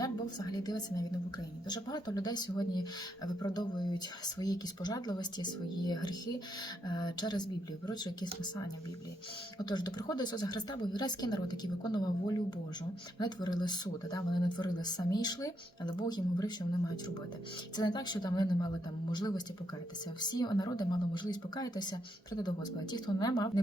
Як Бог взагалі дивиться на війну в Україні? Дуже багато людей сьогодні виправдовують свої якісь пожадливості, свої гріхи е, через Біблію, беручи якісь писання в Біблії. Отож, до приходу Ісуса Христа був єврейський народ, який виконував волю Божу. Вони творили суд, да? вони не творили самі йшли, але Бог їм говорив, що вони мають робити. Це не так, що там вони не мали там можливості покаятися. Всі народи мали можливість покаятися прийти до Господа. Ті, хто не мав, не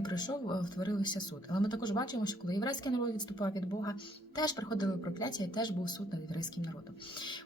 прийшов, е, втворилися суд. Але ми також бачимо, що коли єврейський народ відступав від Бога, теж приходили прокляття і теж був суд над єврейським народом.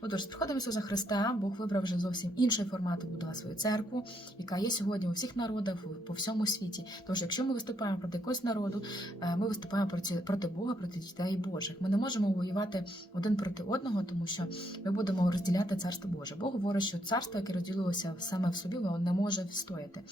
Отож, з приходом Ісуса Христа Бог вибрав вже зовсім інший формат і будував свою церкву, яка є сьогодні у всіх народах по всьому світі. Тож, якщо ми виступаємо проти якогось народу, е, ми виступаємо проти, проти Бога, проти дітей Божих. Ми не можемо воювати один проти одного, тому що ми будемо розділяти царство Боже. Бог говорить, що царство, яке розділилося саме в собі, воно не може встояти.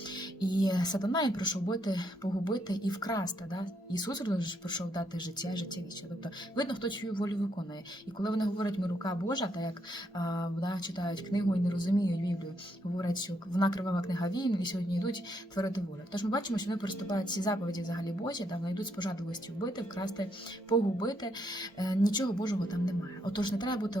І сатана він прийшов бити, погубити і вкрасти. Да? Ісус прийшов дати життя і життя вічне. Тобто видно, хто чию волю виконує. І коли вони говорять, ми рука Божа, так як а, да, читають книгу і не розуміють Біблію, говорять, що вона кривава книга війн, і сьогодні йдуть творити волю. Тож ми бачимо, що вони приступають ці заповіді взагалі Божі, да, вони йдуть з пожадливістю вбити, вкрасти, погубити. Е, нічого Божого там немає. Отож, не треба бути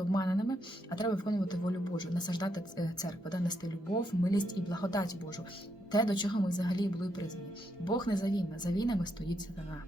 обманеними, а треба виконувати волю Божу, насаждати е, церкву, да, нести любов, милість і благодать Божу. Те, до чого ми взагалі були призвані. Бог не за війна, за війнами стоїть сатана.